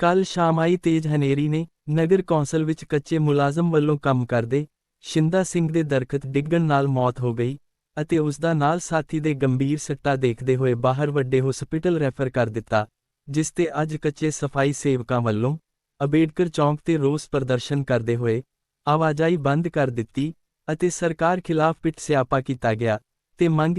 ਕੱਲ ਸ਼ਾਮ ਆਈ ਤੇਜ਼ ਹਨੇਰੀ ਨੇ ਨਗਰ ਕੌਂਸਲ ਵਿੱਚ ਕੱਚੇ ਮੁਲਾਜ਼ਮ ਵੱਲੋਂ ਕੰਮ ਕਰਦੇ ਸ਼ਿੰਦਾ ਸਿੰਘ ਦੇ ਦਰਖਤ ਡਿੱਗਣ ਨਾਲ ਮੌਤ ਹੋ ਗਈ ਅਤੇ ਉਸ ਦਾ ਨਾਲ ਸਾਥੀ ਦੇ ਗੰਭੀਰ ਸੱਟਾਂ ਦੇਖਦੇ ਹੋਏ ਬਾਹਰ ਵੱਡੇ ਹਸਪੀਟਲ ਰੈਫਰ ਕਰ ਦਿੱਤਾ, ਜਿਸ ਤੇ ਅੱਜ ਕੱਚੇ ਸਫ਼ਾਈ ਸੇਵਕਾਂ ਵੱਲੋਂ ਅੰਬੇਡਕਰ ਚੌਂਕ ਤੇ ਰੋਸ ਪ੍ਰਦਰਸ਼ਨ ਕਰਦੇ ਹੋਏ ਆਵਾਜਾਈ ਬੰਦ ਕਰ ਦਿੱਤੀ ਅਤੇ ਸਰਕਾਰ ਖਿਲਾਫ ਪਿੱਟ ਸਿਆਪਾ ਕੀਤਾ ਗਿਆ ਤੇ ਮੰਗ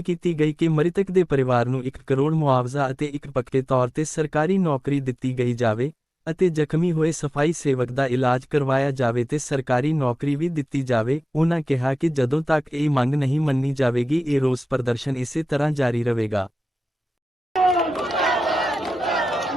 ਕੀਤੀ ਗਈ ਕਿ ਮ੍ਰਿਤਕ ਦੇ ਪਰਿਵਾਰ ਨੂੰ 1 ਕਰੋੜ ਮੁਆਵਜ਼ਾ ਅਤੇ ਇੱਕ ਪੱਕੇ ਤੌਰ ਤੇ ਸਰਕਾਰੀ ਨੌਕਰੀ ਦਿੱਤੀ ਗਈ ਜਾਵੇ ਅਤੇ ਜ਼ਖਮੀ ਹੋਏ ਸਫ਼ਾਈ ਸੇਵਕ ਦਾ ਇਲਾਜ ਕਰਵਾਇਆ ਜਾਵੇ ਤੇ ਸਰਕਾਰੀ ਨੌਕਰੀ ਵੀ ਦਿੱਤੀ ਜਾਵੇ। ਉਹਨਾਂ ਕਿਹਾ ਕਿ ਜਦੋਂ ਤੱਕ ਇਹ ਮੰਗ ਨਹੀਂ ਮੰਨੀ ਜਾਵੇਗੀ, ਇਹ ਰੋਸ ਪ੍ਰਦਰਸ਼ਨ ਇਸੇ ਤਰ੍ਹਾਂ ਜਾਰੀ ਰਹੇਗਾ।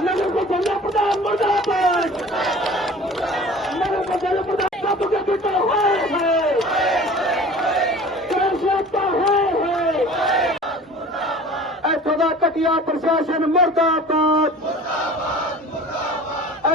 ਨਗਰ ਕੌਂਸਲ ਪ੍ਰਧਾਨ ਮੁਰਦਾਬਾਦ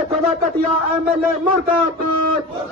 ਨਗਰ ਕਟਿਆ ਪ੍ਰਸ਼ਾਸਨ ਮੁਰਦਾਬਾਦ ਇੱਥੋਂ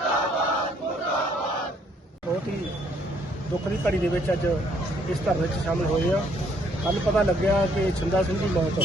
ਮੁਰਦਾਬਾਦ। ਬਹੁਤ ਹੀ ਦੁੱਖ ਦੀ ਘੜੀ ਦੇ ਵਿੱਚ ਅੱਜ ਇਸ ਧਰਨੇ ਵਿੱਚ ਸ਼ਾਮਲ ਹੋਏ ਆ ਕੱਲ ਪਤਾ ਲੱਗਿਆ ਕਿ ਛਿੰਦਾ ਸਿੰਘ ਦੀ ਮੌਤ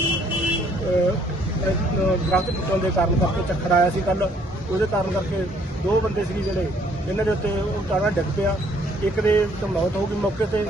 ਦਰਖਤ ਟੁੱਟਣ ਦੇ ਕਾਰਨ ਕਰਕੇ ਚੱਕਰ ਆਇਆ ਸੀ ਕੱਲ ਉਹਦੇ ਕਾਰਨ ਕਰਕੇ ਦੋ ਬੰਦੇ ਸੀ ਜਿਹੜੇ, ਇਹਨਾਂ ਦੇ ਉੱਤੇ ਉਹ ਟਾਣਾ ਡਿੱਗ ਪਿਆ। ਇੱਕ ਦੇ ਮੌਤ ਹੋ ਗਈ ਮੌਕੇ ਤੇ,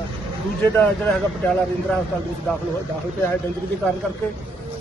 ਦੂਜੇ ਦਾ ਜਿਹੜਾ ਹੈਗਾ ਪਟਿਆਲਾ ਰਿੰਦਰਾ ਹਸਪਤਾਲ ਦੇ ਵਿੱਚ ਦਾਖਲ ਹੋਇਆ, ਦਾਖਲ ਪਿਆ ਹੈ ਡੈਂਜਰੀ ਦੇ ਕਾਰਨ ਕਰਕੇ।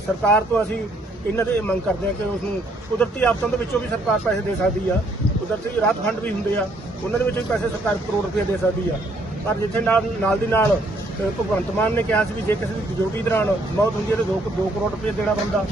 ਸਰਕਾਰ ਤੋਂ ਅਸੀਂ ਇਹਨਾਂ ਦੇ ਇਹ ਮੰਗ ਕਰਦੇ ਹਾਂ ਕਿ ਉਸ ਨੂੰ ਕੁਦਰਤੀ ਆਫਤਾਂ ਦੇ ਵਿੱਚੋਂ ਵੀ ਸਰਕਾਰ ਪੈਸੇ ਦੇ ਸਕਦੀ ਆ। ਕੁਦਰਤੀ ਰਾਹਤ ਫੰਡ ਵੀ ਹੁੰਦੇ ਆ। ਉਹਨਾਂ ਦੇ ਵਿੱਚੋਂ ਵੀ ਪੈਸੇ ਸਰਕਾਰ ਕਰੋੜ ਰੁਪਏ ਦੇ ਸਕਦੀ ਆ। ਪਰ ਜਿੱਥੇ ਨਾਲ ਨਾਲ ਦੀ ਨਾਲ ਭਗਵੰਤ ਮਾਨ ਨੇ ਕਿਹਾ ਸੀ ਵੀ ਜੇ ਕਿਸੇ ਦੀ ਡਿਊਟੀ ਦੌਰਾਨ ਮੌਤ ਹੁੰਦੀ ਹੈ ਤਾਂ 2 2 ਕਰੋੜ ਰੁਪਏ ਦੇਣਾ ਪੈਂਦਾ।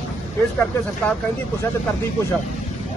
ਇਸ ਕਰਕੇ ਸਰਕਾਰ ਕਹਿੰਦੀ ਕੁਛ ਆ ਤੇ ਕਰਦੀ ਕੁਛ ਆ।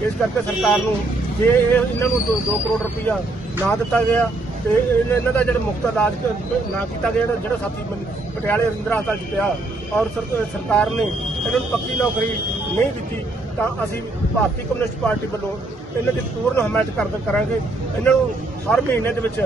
ਇਸ ਕਰਕੇ ਸਰਕਾਰ ਨੂੰ ਜੇ ਇਹ ਇਹਨਾਂ ਨੂੰ 2 ਕਰੋੜ ਰੁਪਇਆ ਨਾ ਦਿੱਤਾ ਗਿਆ ਤੇ ਇਹ- ਇਹਨਾਂ ਦਾ ਜਿਹੜਾ ਮੁਫਤ ਇਲਾਜ ਕ- ਨਾ ਕੀਤਾ ਗਿਆ ਜਿਹੜਾ ਸਾਥੀ ਬੰ- ਪਟਿਆਲੇ ਰਿੰਦਰਾ ਹਸਪਤਾਲ ਚ ਪਿਆ ਔਰ ਸਰ- ਸਰਕਾਰ ਨੇ ਇਹਨਾਂ ਨੂੰ ਪੱਕੀ ਨੌਕਰੀ ਨਹੀਂ ਦਿੱਤੀ, ਤਾਂ ਅਸੀਂ ਭਾਰਤੀ ਕਮਿਊਨਿਸਟ ਪਾਰਟੀ ਵੱਲੋਂ ਇਹਨਾਂ ਦੀ ਪੂਰਨ ਹਮਾਇਤ ਕਰ ਕਰਾਂਗੇ। ਇਹਨਾਂ ਨੂੰ ਹਰ ਮਹੀਨੇ ਦੇ ਵਿੱਚ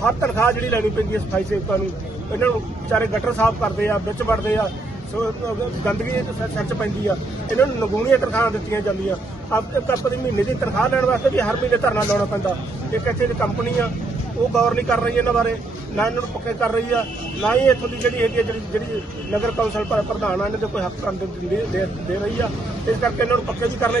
ਹਰ ਤਨਖਾਹ ਜਿਹੜੀ ਲੈਣੀ ਪੈਂਦੀ ਹੈ ਸਫ਼ਾਈ ਸੇਵਕਾਂ ਨੂੰ, ਇਹਨਾਂ ਨੂੰ ਵਿਚਾਰੇ ਗਟਰ ਸਾਫ਼ ਕਰਦੇ ਆ, ਵਿੱਚ ਵੜਦੇ ਆ, ਸੋ, ਅਹ, ਗੰਦਗੀ ਸ- ਸਿਰ 'ਚ ਪੈਂਦੀ ਆ। ਇਹਨਾਂ ਨੂੰ ਨਗੂਣੀਆਂ ਤਨਖਾਹਾਂ ਦਿੱਤੀਆਂ ਜਾਂਦੀਆਂ। ਆਪ ਇੱਕ ਆਪਣੀ ਮਹੀਨੇ ਦੀ ਤਨਖਾਹ ਲੈਣ ਵਾਸਤੇ ਵੀ ਹਰ ਮਹੀਨੇ ਧਰਨਾ ਲਾਉਣਾ ਪੈਂਦਾ। ਇੱਕ ਇੱਥੇ ਦੀ ਕੰਪਨੀ ਆ ਉਹ ਗੌਰ ਨਹੀਂ ਕਰ ਰਹੀ ਇਹਨਾਂ ਬਾਰੇ, ਨਾ ਇਹਨਾਂ ਨੂੰ ਪੱਕੇ ਕਰ ਰਹੀ ਆ, ਨਾ ਹੀ ਇੱਥੋਂ ਦੀ ਜਿਹੜੀ ਹੈਗੀ ਆ, ਜਿਹੜੀ ਜਿਹੜੀ ਨਗਰ ਕੌਂਸਲ ਪ੍ਰਧਾਨ ਆ, ਇਹਨਾਂ ਦੇ ਕੋਈ ਹੱਕ ਕਰਨ ਦੇ- ਰਹੀ ਆ। ਇਸ ਕਰਕੇ ਇਹਨਾਂ ਨੂੰ ਪੱਕੇ ਵੀ ਕਰਨੇ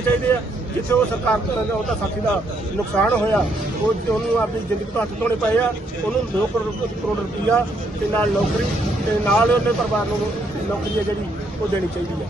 ਚਾਹੀਦੇ ਆ, ਜਿੱਥੇ ਉਹ ਸਰਕਾਰ ਉਹਦਾ ਸਾਥੀ ਦਾ ਨੁਕਸਾਨ ਹੋਇਆ। ਉਹ ਉਹਨੂੰ ਆਪਣੀ ਜ਼ਿੰਦਗੀ ਤੋਂ ਹੱਥ ਧੋਣੇ ਪਏ ਆ, ਉਹਨੂੰ 2 ਕਰੋੜ ਕਰੋੜ ਰੁਪਈਆ ਤੇ ਨਾਲ ਨੌਕਰੀ ਤੇ ਨਾਲ ਉਹਦੇ ਪਰਿਵਾਰ ਨੂੰ ਨੌਕਰੀ ਹੈ ਜਿਹੜੀ, ਉਹ ਦੇਣੀ ਚਾਹੀਦੀ ਆ।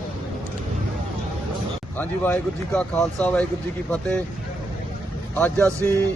ਹਾਂਜੀ, ਵਾਹਿਗੁਰੂ ਜੀ ਕਾ ਖਾਲਸਾ, ਵਾਹਿਗੁਰੂ ਜੀ ਕੀ ਫਤਿਹ। ਅੱਜ ਅਸੀਂ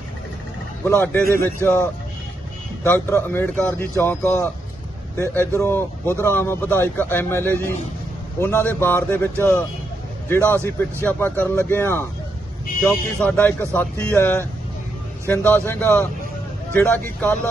ਬੁਲਾਡੇ ਦੇ ਵਿੱਚ ਡਾਕਟਰ ਅੰਬੇਡਕਰ ਜੀ ਚੌਂਕ ਤੇ ਇਧਰੋਂ ਬੁੱਧਰਾਮ ਵਿਧਾਇਕ ਐਮਐਲਏ ਜੀ, ਉਹਨਾਂ ਦੇ ਬਾਰ ਦੇ ਵਿੱਚ ਜਿਹੜਾ ਅਸੀਂ ਪਿੱਟ ਛਾਪਾ ਕਰਨ ਲੱਗੇ ਆ ਕਿਉਂਕਿ ਸਾਡਾ ਇੱਕ ਸਾਥੀ ਹੈ ਸ਼ਿੰਦਾ ਸਿੰਘ, ਜਿਹੜਾ ਕਿ ਕੱਲ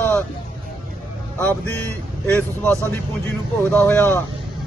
ਆਪਦੀ ਇਸ ਸਵਾਸਾਂ ਦੀ ਪੂੰਜੀ ਨੂੰ ਭੋਗਦਾ ਹੋਇਆ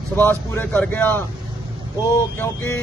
ਸਵਾਸ ਪੂਰੇ ਕਰ ਗਿਆ। ਉਹ ਕਿਉਂਕਿ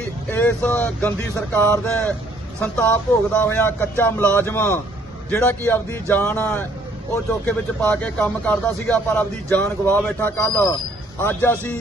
ਇਸ ਗੰਦੀ ਸਰਕਾਰ ਦੇ ਸੰਤਾਪ ਭੋਗਦਾ ਹੋਇਆ ਕੱਚਾ ਮੁਲਾਜ਼ਮ ਜਿਹੜਾ ਕਿ ਆਪਦੀ ਜਾਨ ਹੈ, ਉਹ ਚੌਕੇ ਵਿੱਚ ਪਾ ਕੇ ਕੰਮ ਕਰਦਾ ਸੀਗਾ ਪਰ ਆਪਦੀ ਜਾਨ ਗਵਾ ਬੈਠਾ ਕੱਲ। ਅੱਜ ਅਸੀਂ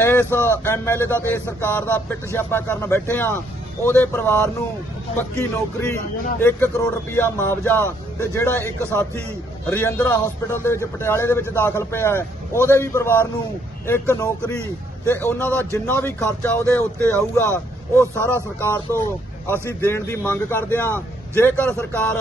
ਇਸ ਐਮਐਲਏ ਦਾ ਤੇ ਇਸ ਸਰਕਾਰ ਦਾ ਪਿੱਟ ਛਾਪਾ ਕਰਨ ਬੈਠੇ ਆ। ਉਹਦੇ ਪਰਿਵਾਰ ਨੂੰ ਪੱਕੀ ਨੌਕਰੀ 1 ਕਰੋੜ ਰੁਪਇਆ ਮੁਆਵਜ਼ਾ ਤੇ ਜਿਹੜਾ ਇੱਕ ਸਾਥੀ ਰਜਿੰਦਰਾ ਹਸਪੀਟਲ ਦੇ ਵਿੱਚ ਪਟਿਆਲੇ ਦੇ ਵਿੱਚ ਦਾਖਲ ਪਿਆ ਹੈ ਉਹਦੇ ਵੀ ਪਰਿਵਾਰ ਨੂੰ ਇੱਕ ਨੌਕਰੀ ਤੇ ਉਹਨਾਂ ਦਾ ਜਿੰਨਾ ਵੀ ਖਰਚਾ ਉਹਦੇ ਉੱਤੇ ਆਊਗਾ ਉਹ ਸਾਰਾ ਸਰਕਾਰ ਤੋਂ ਅਸੀਂ ਦੇਣ ਦੀ ਮੰਗ ਕਰਦੇ ਹਾਂ ਜੇਕਰ ਸਰਕਾਰ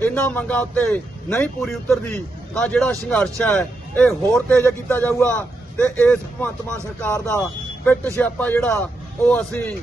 ਇਹਨਾਂ ਮੰਗਾਂ ਉੱਤੇ ਨਹੀਂ ਪੂਰੀ ਉਤਰਦੀ, ਤਾਂ ਜਿਹੜਾ ਸੰਘਰਸ਼ ਹੈ, ਇਹ ਹੋਰ ਤੇਜ਼ ਕੀਤਾ ਜਾਊਗਾ ਤੇ ਇਸ ਭਗਵੰਤ ਮਾਨ ਸਰਕਾਰ ਦਾ ਪਿੱਟ ਛਾਪਾ ਜਿਹੜਾ, ਉਹ ਅਸੀਂ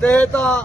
ਤੇ ਤਾਂ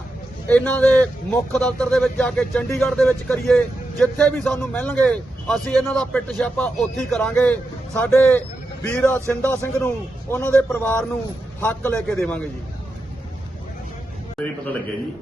ਇਹਨਾਂ ਦੇ ਮੁੱਖ ਦਫ਼ਤਰ ਦੇ ਵਿੱਚ ਜਾ ਕੇ ਚੰਡੀਗੜ੍ਹ ਦੇ ਵਿੱਚ ਕਰੀਏ, ਜਿੱਥੇ ਵੀ ਸਾਨੂੰ ਮਿਲਣਗੇ, ਅਸੀਂ ਇਹਨਾਂ ਦਾ ਪਿੱਟ ਛਾਪਾ ਉੱਥੇ ਹੀ ਕਰਾਂਗੇ। ਸਾਡੇ ਵੀਰ ਸਿੰਧਾ ਸਿੰਘ ਨੂੰ, ਉਹਨਾਂ ਦੇ ਪਰਿਵਾਰ ਨੂੰ ਹੱਕ ਲੈ ਕੇ ਦੇਵਾਂਗੇ ਜੀ। ਇਹ ਪਤਾ ਲੱਗਿਆ ਜੀ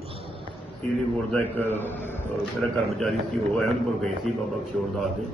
ਟੀਵੀ ਬੋਰਡ ਦਾ ਇੱਕ ਅਹ, ਜਿਹੜਾ ਕਰਮਚਾਰੀ ਸੀ ਉਹ ਅਹਿਮਦਪੁਰ ਗਏ ਸੀ ਬਾਬਾ ਕਿਸ਼ੋਰ ਦਾਸ ਦੇ।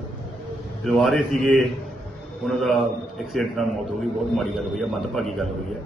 ਜਦੋਂ ਆ ਰਹੇ ਸੀਗੇ ਉਹਨਾਂ ਦਾ ਐਕਸੀਡੈਂਟ ਨਾਲ ਮੌਤ ਹੋ ਗਈ ਬਹੁਤ ਮਾੜੀ ਗੱਲ ਹੋਈ ਹੈ ਮੰਦਭਾਗੀ ਗੱਲ ਹੋਈ ਹੈ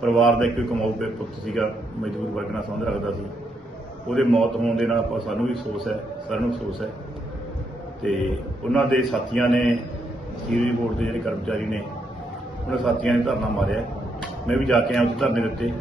ਪਰਿਵਾਰ ਦਾ ਇੱਕ ਕਮਾਊ ਪੇ ਪੁੱਤ ਸੀਗਾ ਮਜ਼ਦੂਰ ਵਰਗ ਨਾਲ ਸੰਬੰਧ ਰੱਖਦਾ ਸੀ। ਉਹਦੇ ਮੌਤ ਹੋਣ ਦੇ ਨਾਲ ਆਪਾਂ ਸਾਨੂੰ ਵੀ ਅਫਸੋਸ ਹੈ ਸਾਰਿਆਂ ਨੂੰ ਅਫਸੋਸ ਹੈ। ਤੇ ਉਹਨਾਂ ਦੇ ਸਾਥੀਆਂ ਨੇ ਟੀਵੀ ਬੋਰਡ ਦੇ ਜਿਹੜੇ ਕਰਮਚਾਰੀ ਨੇ ਉਹਨਾਂ ਸਾਥੀਆਂ ਨੇ ਧਰਨਾ ਮਾਰਿਆ। ਮੈਂ ਵੀ ਜਾ ਕੇ ਆਇਆ ਉਸ ਧਰਨੇ ਦੇ ਉੱਤੇ।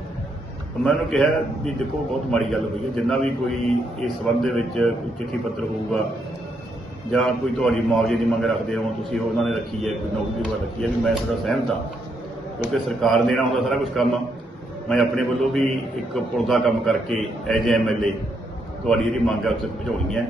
ਮੈਂ ਉਹਨੂੰ ਕਿਹਾ ਵੀ ਦੇਖੋ, ਬਹੁਤ ਮਾੜੀ ਗੱਲ ਹੋਈ ਹੈ। ਜਿੰਨਾ ਵੀ ਕੋਈ ਇਸ ਸਬੰਧ ਦੇ ਵਿੱਚ ਕੋਈ ਚਿੱਠੀ ਪੱਤਰ ਹੋਊਗਾ ਜਾਂ ਕੋਈ ਤੁਹਾਡੀ ਮੁਆਵਜ਼ੇ ਦੀ ਮੰਗ ਰੱਖਦੇ ਹੋ, ਤੁਸੀਂ ਉਹਨਾਂ ਨੇ ਰੱਖੀ ਹੈ, ਕੋਈ ਨੌਕਰੀ ਵਾਰ ਰੱਖੀ ਹੈ, ਵੀ ਮੈਂ ਤੁਹਾਡਾ ਸਹਿਮਤ ਹਾਂ। ਕਿਉਂਕਿ ਸਰਕਾਰ ਦੇਣਾ ਹੁੰਦਾ ਸਾਰਾ ਕੁਝ ਕੰਮ ਮੈਂ ਆਪਣੇ ਵੱਲੋਂ ਵੀ ਇੱਕ ਪੁਰਦਾ ਕੰਮ ਕਰਕੇ ਐਜ ਏ ਤੁਹਾਡੀ ਜਿਹੜੀ ਮੰਗ ਆ ਉਸ ਤੱਕ ਪਹੁੰਚਾਉਣੀ ਹੈ।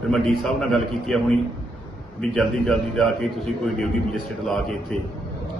ਫਿਰ ਮੈਂ ਡੀ ਸਾਹਿਬ ਨਾਲ ਗੱਲ ਕੀਤੀ ਹੈ ਹੁਣੀ, ਵੀ ਜਲਦੀ ਜਲਦੀ ਜਾ ਕੇ ਤੁਸੀਂ ਕੋਈ ਡਿਊਟੀ ਮੈਜਿਸਟਰੇਟ ਲਾ ਕੇ ਇੱਥੇ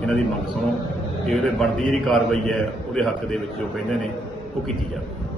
ਇਹਨਾਂ ਦੀ ਮੰਗ ਸੁਣੋ। ਜਿਹੜੇ ਬਣਦੀ ਜਿਹੜੀ ਕਾਰਵਾਈ ਹੈ, ਉਹਦੇ ਹੱਕ ਦੇ ਵਿੱਚ ਜੋ ਕਹਿੰਦੇ ਨੇ, ਉਹ ਕੀਤੀ ਜਾਵੇ।